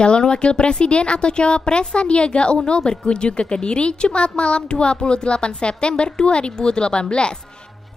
Calon Wakil Presiden atau Cawapres Sandiaga Uno berkunjung ke Kediri Jumat malam 28 September 2018.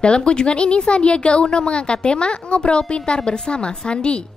Dalam kunjungan ini Sandiaga Uno mengangkat tema Ngobrol Pintar bersama Sandi.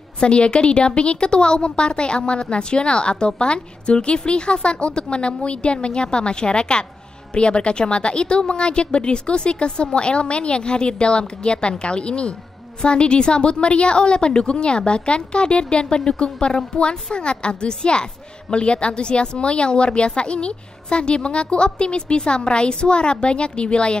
Sandiaga didampingi Ketua Umum Partai Amanat Nasional atau PAN Zulkifli Hasan untuk menemui dan menyapa masyarakat. Pria berkacamata itu mengajak berdiskusi ke semua elemen yang hadir dalam kegiatan kali ini. Sandi disambut meriah oleh pendukungnya, bahkan kader dan pendukung perempuan sangat antusias. Melihat antusiasme yang luar biasa ini, Sandi mengaku optimis bisa meraih suara banyak di wilayah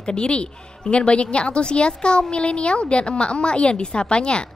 Kediri. Dengan banyaknya antusias kaum milenial dan emak-emak yang disapanya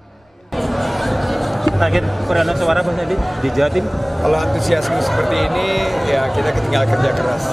target perolehan suara Mas Adi di Jawa Timur? Kalau antusiasme seperti ini ya kita ketinggalan kerja keras.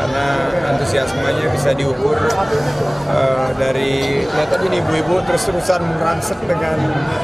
Karena antusiasmenya bisa diukur uh, dari ya tadi nih ibu-ibu terus-terusan merangsek dengan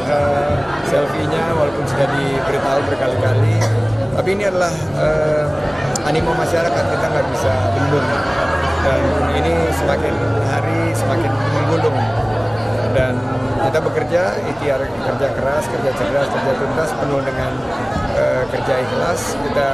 uh, selfie-nya walaupun sudah diberitahu berkali-kali. Tapi ini adalah uh, animo masyarakat kita nggak bisa bendung dan ini semakin hari semakin menggulung kita bekerja ikhtiar kerja keras kerja cerdas kerja tuntas penuh dengan uh, kerja ikhlas. Kita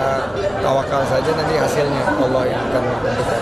tawakal saja nanti hasilnya. Allah yang akan menentukan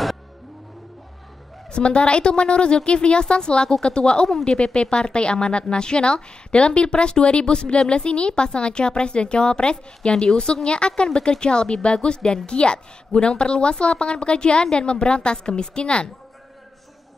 Sementara itu menurut Zulkifli Hasan selaku Ketua Umum DPP Partai Amanat Nasional dalam Pilpres 2019 ini pasangan Capres dan Cawapres yang diusungnya akan bekerja lebih bagus dan giat guna memperluas lapangan pekerjaan dan memberantas kemiskinan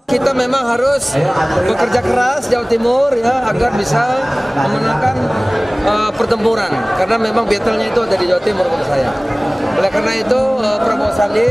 kita memang harus bekerja keras Jawa Timur ya agar bisa memenangkan uh, pertempuran karena memang battle-nya itu ada di Jawa Timur menurut saya. Oleh karena itu uh, Prabowo Sandi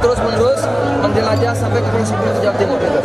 terus menerus menjelajah sampai ke provinsi Jawa Timur itu.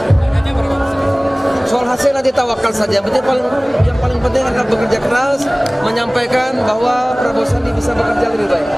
Soal hasil nanti tawakal saja. Yang paling yang paling penting adalah bekerja keras, menyampaikan bahwa Prabowo Sandi bisa bekerja lebih baik.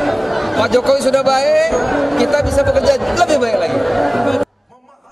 Pak Jokowi sudah baik, kita bisa bekerja lebih baik.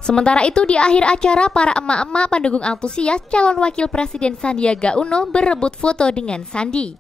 Sementara itu di akhir acara para emak-emak pendukung antusias calon wakil presiden Sandiaga Uno berebut foto dengan Sandi.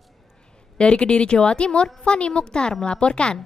Dari Kediri Jawa Timur, Fani Mukhtar melaporkan.